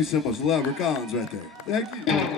you so much. Love, Rick Collins right there. Thank you.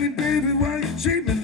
baby, baby, why you cheating me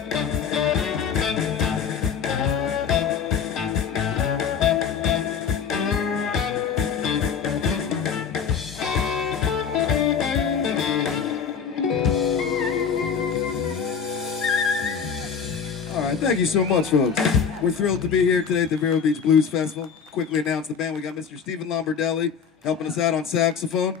you so much, folks. We're thrilled to be here today at the Vero Beach Blues Festival. Quickly announce the band. We got Mr. Stephen Lombardelli helping us out on saxophone.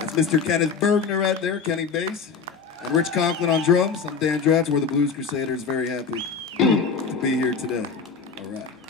That's Mr. Kenneth Bergner right there, Kenny bass. And Rich Conklin on drums. I'm Dan Dratch. We're the Blues Crusaders. Very happy to be here today. All right.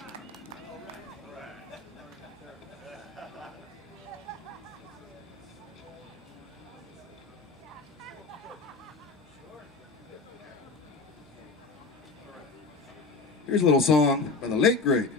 Here's a little song by the late great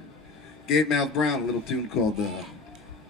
Gatemouth Brown, a little tune called uh,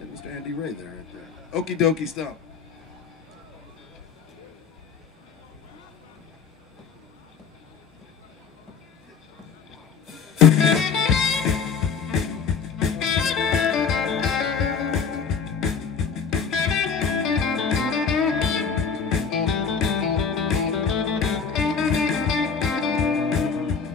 Mr. Andy Ray there. Right there. Okie dokie.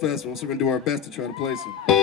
Festival, so we're gonna do our best to try to place some.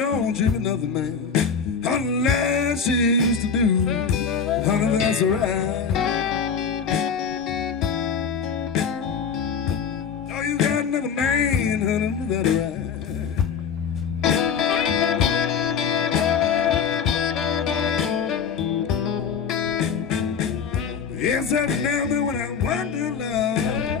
Wonder,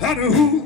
I know who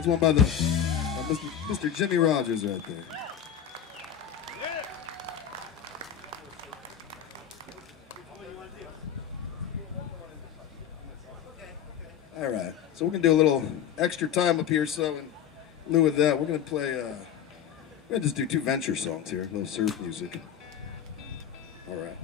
That's one by the uh, Mr. Mr. Jimmy Rogers right there. All right, so we're gonna do a little extra time up here. So in lieu of that, we're gonna play. Uh, we're gonna just do two Ventures songs here, a little surf music. All right.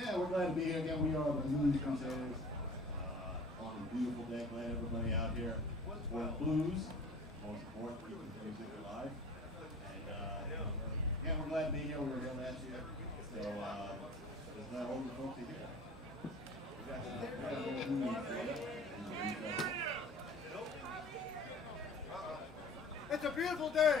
Day.